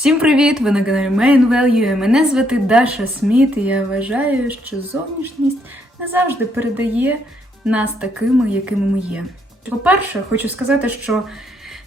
Всім привіт! Ви на каналі Main Value. Мене звати Даша Сміт, і я вважаю, що зовнішність не завжди передає нас такими, якими ми є. По-перше, хочу сказати, що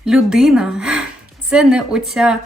людина це не оця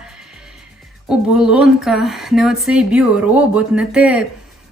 оболонка, не оцей біоробот, не те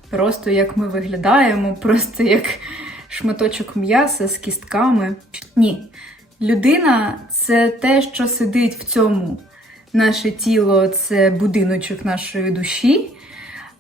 просто як ми виглядаємо, просто як шматочок м'яса з кістками. Ні. Людина це те, що сидить в цьому. Наше тіло це будиночок нашої душі.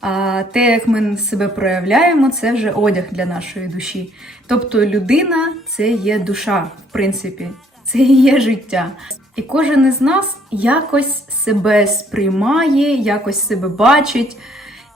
А те, як ми себе проявляємо, це вже одяг для нашої душі. Тобто людина це є душа, в принципі, це є життя. І кожен із нас якось себе сприймає, якось себе бачить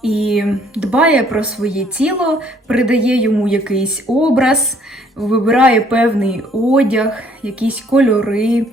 і дбає про своє тіло, придає йому якийсь образ, вибирає певний одяг, якісь кольори,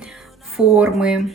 форми,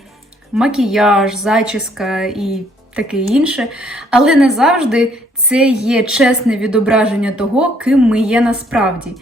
макіяж, зачіска і таке інше. Але не завжди це є чесне відображення того, ким ми є насправді.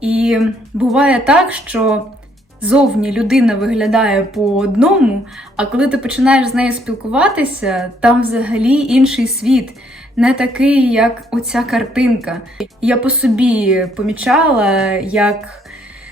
І буває так, що зовні людина виглядає по одному, а коли ти починаєш з нею спілкуватися, там взагалі інший світ. Не такий, як оця картинка. Я по собі помічала, як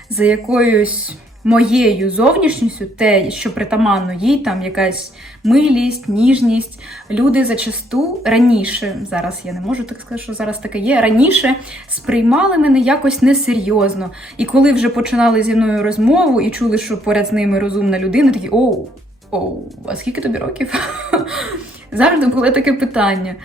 за якоюсь моєю зовнішністю, те, що притаманно їй, там якась милість, ніжність. Люди зачасту раніше, зараз я не можу так сказати, що зараз таке є. Раніше сприймали мене якось несерйозно. І коли вже починали зі мною розмову і чули, що поряд з ними розумна людина, такі оу, оу, а скільки тобі років? Завжди було таке питання.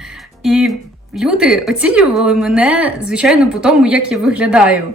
І люди оцінювали мене, звичайно, по тому, як я виглядаю.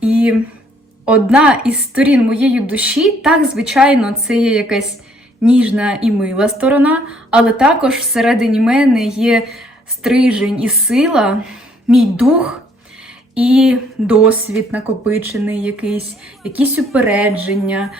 І одна із сторін моєї душі, так, звичайно, це є якась ніжна і мила сторона, але також всередині мене є стрижень і сила, мій дух. І досвід накопичений, якийсь, якісь упередження,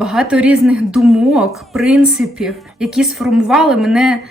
багато різних думок, принципів, які сформували мене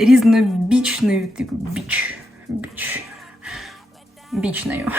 різнобічною, типу, біч, біч, бічною.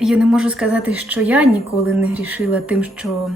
Я не можу сказати, що я ніколи не грішила тим, що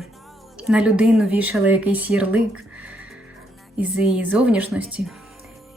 на людину вішала якийсь ярлик із її зовнішності.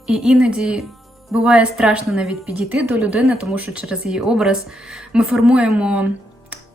І іноді буває страшно навіть підійти до людини, тому що через її образ ми формуємо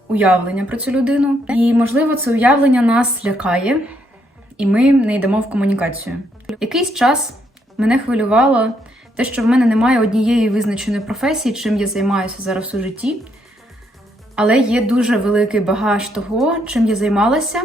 уявлення про цю людину. І, можливо, це уявлення нас лякає, і ми не йдемо в комунікацію. Якийсь час мене хвилювало те, що в мене немає однієї визначеної професії, чим я займаюся зараз у житті. Але є дуже великий багаж того, чим я займалася,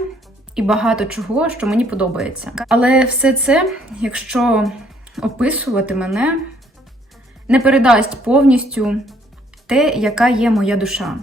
і багато чого, що мені подобається. Але все це, якщо описувати мене, не передасть повністю те, яка є моя душа.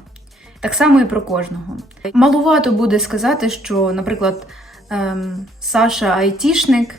Так само і про кожного. Малувато буде сказати, що, наприклад, ем, Саша айтішник,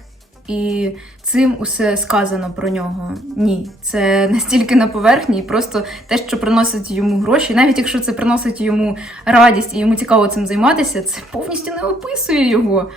і цим усе сказано про нього. Ні, це настільки на поверхні, і просто те, що приносить йому гроші, навіть якщо це приносить йому радість і йому цікаво цим займатися, це повністю не описує його.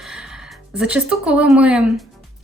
Зачасту, коли ми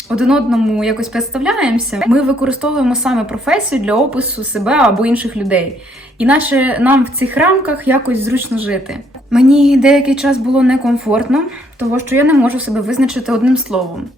один одному якось представляємося, ми використовуємо саме професію для опису себе або інших людей. Іначе нам в цих рамках якось зручно жити. Мені деякий час було некомфортно, того що я не можу себе визначити одним словом.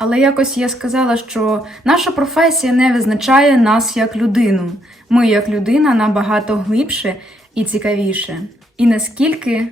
Але якось я сказала, що наша професія не визначає нас як людину. Ми, як людина, набагато глибше і цікавіше. І наскільки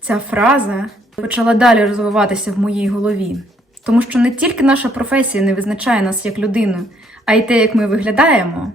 ця фраза почала далі розвиватися в моїй голові. Тому що не тільки наша професія не визначає нас як людину, а й те, як ми виглядаємо,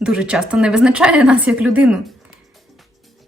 дуже часто не визначає нас як людину.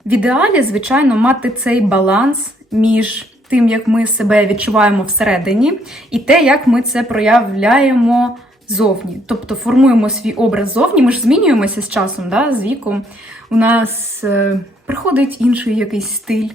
В ідеалі, звичайно, мати цей баланс між тим, як ми себе відчуваємо всередині, і те, як ми це проявляємо зовні. Тобто формуємо свій образ зовні, ми ж змінюємося з часом, да, з віком. У нас е, приходить інший якийсь стиль,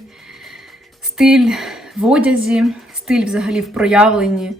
стиль в одязі, стиль взагалі в проявленні.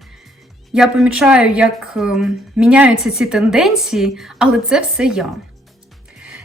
Я помічаю, як е, міняються ці тенденції, але це все я.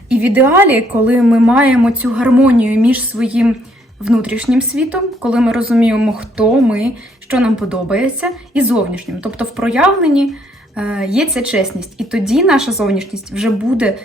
І в ідеалі, коли ми маємо цю гармонію між своїм внутрішнім світом, коли ми розуміємо, хто ми, що нам подобається, і зовнішнім. Тобто в проявленні е, є ця чесність. І тоді наша зовнішність вже буде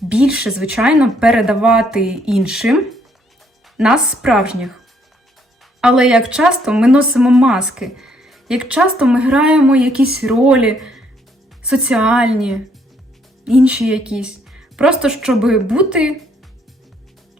більше, звичайно, передавати іншим нас справжніх. Але як часто ми носимо маски, як часто ми граємо якісь ролі соціальні, інші якісь, просто щоб бути,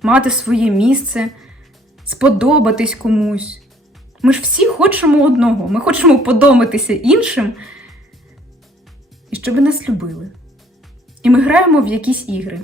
мати своє місце, сподобатись комусь. Ми ж всі хочемо одного. Ми хочемо подобатися іншим, і щоб нас любили. І ми граємо в якісь ігри,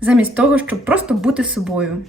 замість того, щоб просто бути собою.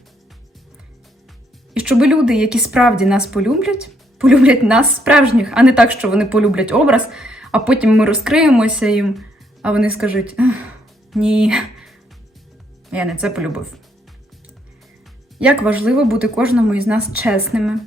І щоб люди, які справді нас полюблять, полюблять нас справжніх, а не так, що вони полюблять образ, а потім ми розкриємося їм, а вони скажуть: ні, я не це полюбив. Як важливо бути кожному із нас чесними,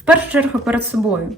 в першу чергу перед собою,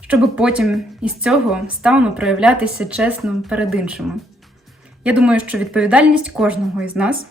щоб потім із цього ставно проявлятися чесно перед іншими. Я думаю, що відповідальність кожного із нас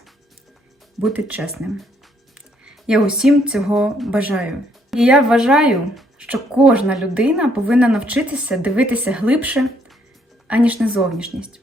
бути чесним. Я усім цього бажаю. І я вважаю, що кожна людина повинна навчитися дивитися глибше, аніж на зовнішність.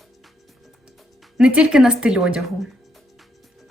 Не тільки на стиль одягу,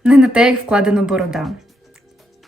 не на те, як вкладена борода,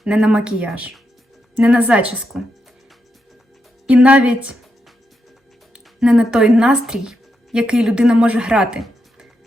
не на макіяж, не на зачіску. І навіть не на той настрій, який людина може грати,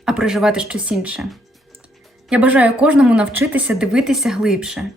а проживати щось інше. Я бажаю кожному навчитися дивитися глибше,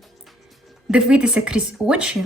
дивитися крізь очі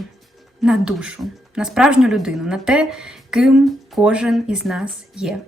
на душу, на справжню людину, на те, ким кожен із нас є.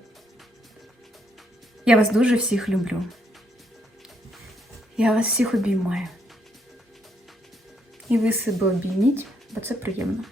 Я вас дуже всіх люблю. Я вас всіх обіймаю. І ви себе обійміть, бо це приємно.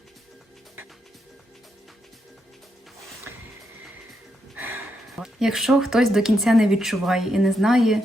Якщо хтось до кінця не відчуває і не знає,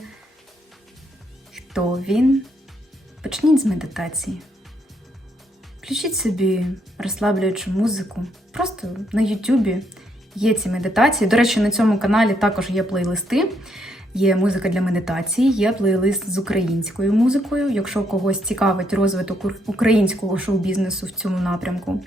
хто він, почніть з медитації. Включіть собі розслаблюючу музику. Просто на Ютубі є ці медитації. До речі, на цьому каналі також є плейлисти. Є музика для медитації, є плейлист з українською музикою, якщо когось цікавить розвиток українського шоу-бізнесу в цьому напрямку.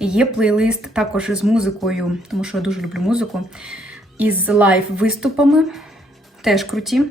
Є плейлист також із музикою, тому що я дуже люблю музику, із лайв-виступами, теж круті.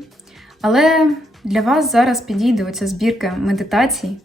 Але для вас зараз підійде оця збірка медитацій.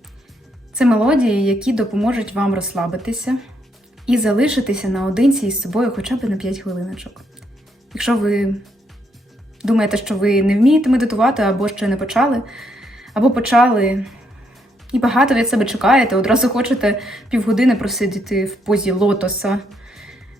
Це мелодії, які допоможуть вам розслабитися і залишитися наодинці із собою хоча б на 5 хвилиночок. Якщо ви думаєте, що ви не вмієте медитувати або ще не почали, або почали і багато від себе чекаєте, одразу хочете півгодини просидіти в позі лотоса,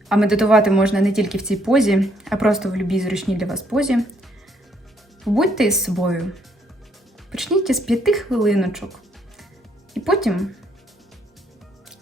а медитувати можна не тільки в цій позі, а просто в любій зручній для вас позі. Побудьте із собою. Почніть із п'яти хвилиночок. І потім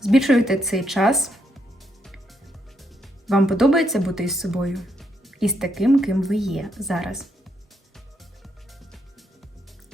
збільшуєте цей час. Вам подобається бути із собою і з таким, ким ви є зараз.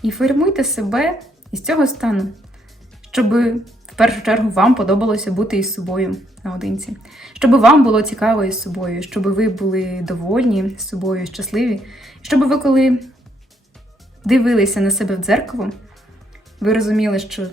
І формуйте себе із цього стану, щоб в першу чергу вам подобалося бути із собою наодинці, щоб вам було цікаво із собою, щоб ви були довольні з собою, щасливі, щоб ви, коли дивилися на себе в дзеркало, ви розуміли, що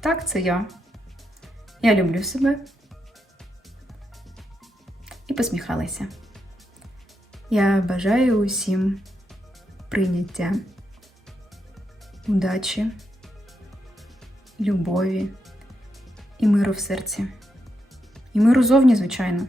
так, це я. Я люблю себе. І посміхалися. Я бажаю усім прийняття, удачі, любові і миру в серці. І миру зовні, звичайно.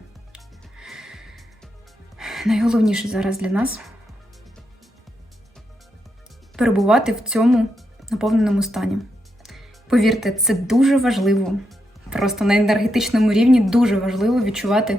Найголовніше зараз для нас перебувати в цьому наповненому стані. Повірте, це дуже важливо. Просто на енергетичному рівні дуже важливо відчувати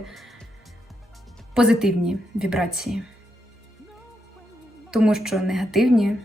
позитивні вібрації. Тому що негативні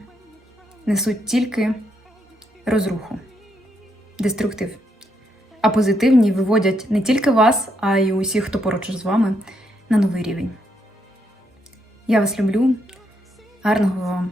несуть тільки розруху, деструктив. А позитивні виводять не тільки вас, а й усіх, хто поруч з вами, на новий рівень. Я вас люблю. Гарного вам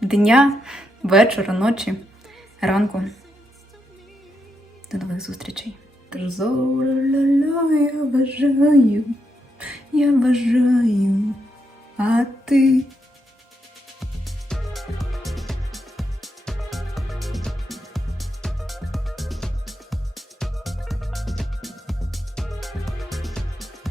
дня, вечора, ночі, ранку. До нових зустрічей. Я бажаю, я бажаю, а ти